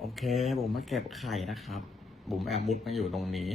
โอเคบุ๋มมาเก็บไข่นะครับบุ๋มแอบมุดมาอยู่ตรงนี้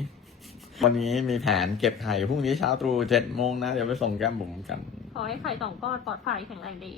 วันนี้มีแผนเก็บไข่พรุ่งนี้เช้าตรู่เจ็ดโมงนะ เดี๋ยวไปส่งแก้มบุ๋มกัน ขอให้ไข่สองก้อนปลอดภัยแข็งแรงดี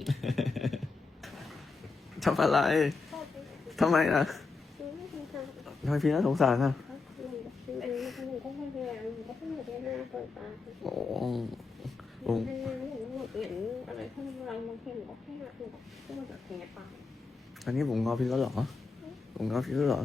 ทำอะไรทำไมนะทำไมพี่น่าสงสารอะโอ้บุ๋มอันนี้บุ๋มงอพี่แล้วเหรอ บุ๋มงอพี่แล้วเหรอ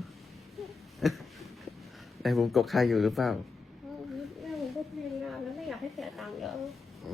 ไอ้บุ๋มกบไข่อยู่หรือเปล่า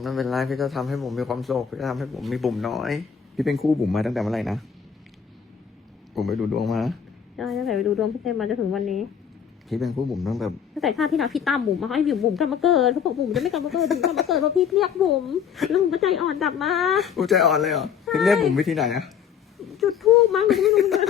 มันเป็นไรพี่จะทำให้ผมมีความสุขพี่จะทำให้ผมมีบุ๋มน้อย พี่เป็นคู่บุ๋มมาตั้งแต่เมื่อไหร่นะบุ๋มไปดูดวงมา ใช่ตั้งแต่ไปดูดวงพี่เต้มาจนถึงวันนี้พี่เป็นคู่บุ๋มตั้งแต่ตั้งแต่ชาติที่แล้วพี่ตามบุ๋มมาให้บุ๋มบุ๋มกลับมาเกิดเขาบอกบุ๋มจะไม่กลับมาเกิดบุ๋มกลับมาเกิดเพราะพี่เรียกบุ๋มแล้วบุ๋มก็ใจอ่อนกลับมาอู้ใจอ่อนเลยเหรอพี่เรียกบุ๋มวิธีไหนอะจุดทูบมั้งหนูก็ไม่รู้เหมือนกัน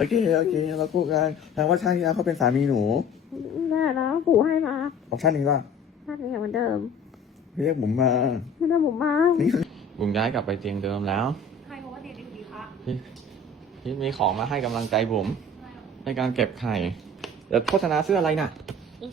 โอเคโอเคเราคู่กันแสดงว่าชาติที่แล้วเขาเป็นสามีหนูแม่แล้วปู่ให้มาออกชาตินี้ป่ะชาตินี้เหมือนเดิมพี่เรียกบุ๋มมาไม่ได้บุ๋มมาบุ๋มย้ายกลับไปเตียงเดิมแล้วใครบอกว่าเด็กดีคะพี่พี่มีของมาให้กำลังใจบุ๋มในการเก็บไข่เดี๋ยวโฆษณาเสื้ออะไรน่ะ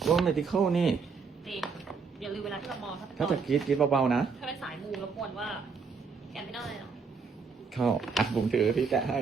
โรแมติคอลนี่เด็กอย่าลืมเวลาที่เรามองถ้าถ้าจะกรีดกรีดเบาๆนะถ้าเป็นสายมูรบกวนว่าแกไม่ได้หรอกเข้าอะบุ๋มถือพี่แกะให้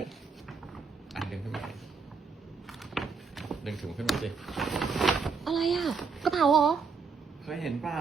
อะดึงขึ้นมาสิดึงถุงขึ้นมาสิอะไรอะ กระเป๋าเหรอเคยเห็นเปล่า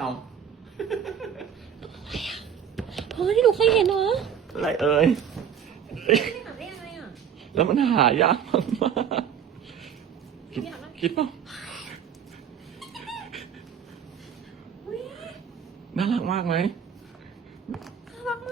เฮ้ยหนูเคยเห็นเหรออะไรเอ่ยไม่หาได้ยังไงอะแล้วมันหายากมากๆคิดคิดเปล่าน่ารักมากไหม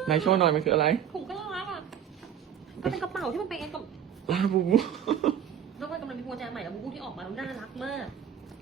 ไหนายโชว์หน่อยมันคืออะไร ถุงก็น่ารักอะมันเป็นกระเป๋าที่มันเป็นเองกับ ลาบูบู แล้วมันกำลังมีพวงแจใหม่แล้วบูบูที่ออกมาแล้วน่ารักมาก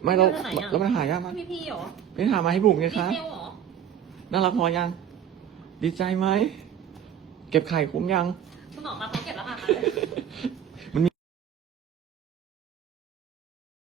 ไม่เราเรื่องไหนอะ แล้วมันหายากมากพี่พี่เหรอนี่หามาให้บุ๋มไงพี่คะเทลเหรอน่ารักพอยัง ดีใจไหม เก็บไข่คุ้มยัง คุณหมอมาพร้อมเก็บแล้วค่ะ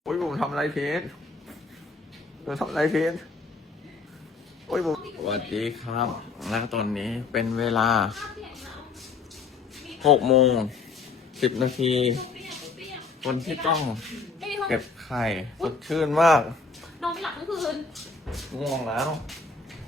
โอ้ยผมทำอะไรเพจเราทำอะไรเพจโอ้ยผมสวัสดีครับ และตอนนี้เป็นเวลาหกโมง สิบนาที คนที่ต้องไม่มีห้องเก็บไข่สดชื่นมากนอนไม่หลับทั้งคืน ง่วงแล้ว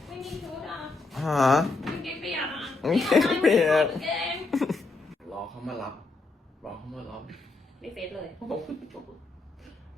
ไม่มีชุดอะหามีเกงเปียกอะมีเกงเปียกเกงรอเขามารับ รอเขามารับไม่เฟซเลย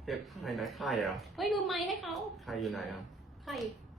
เก็บไข่ไหนไข่อะเฮ้ยดูไม้ให้เขาไข่อยู่ไหนอะไข่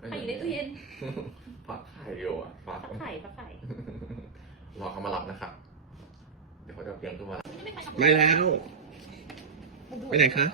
ไข่อยู่ในตู้เย็นฝักไข่อยู่อะฝักฟักไข่ฟักไข่ รอเขามารับนะครับ เดี๋ยวเขาจะเตรียมตัวไม่ไปแล้ว ไปไหนคะ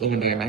ลงบันไดไหม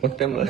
คนเต็มเลย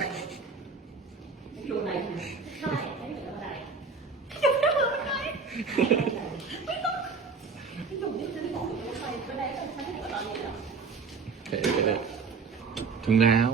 ถึงแล้ว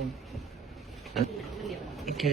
โอเค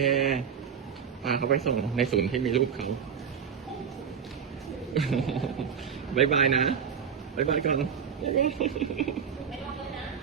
พาเขาไปส่งในศูนย์ที่มีรูปเขา บายบายนะบายบายก่อน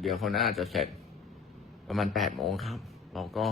เดี๋ยวเขาน่าจะเสร็จ ประมาณแปดโมงครับ เราก็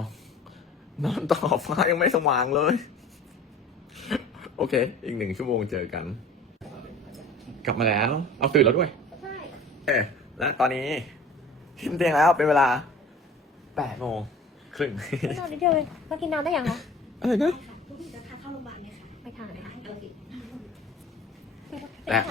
นอนต่อฟ้ายังไม่สว่างเลย โอเค อีกหนึ่งชั่วโมงเจอกัน กลับมาแล้ว เอาตื่นแล้วด้วยใช่เอ๊ะและตอนนี้ทิ้มเตียงแล้วเป็นเวลาแปดโมงครึ่งนอนนิดเดียวเองมากินน้ำได้ยังคะอะไรนะไม่ทานเลยค่ะ และ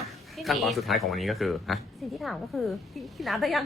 ขั้นตอนสุดท้ายของวันนี้ก็คือฮะสิ่งที่ถามก็คือกินน้ำได้ยัง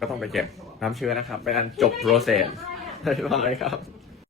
ก็ต้องไปเก็บน้ำเชื้อนะครับเป็นอันจบโปรเซสบ๊ายบายครับ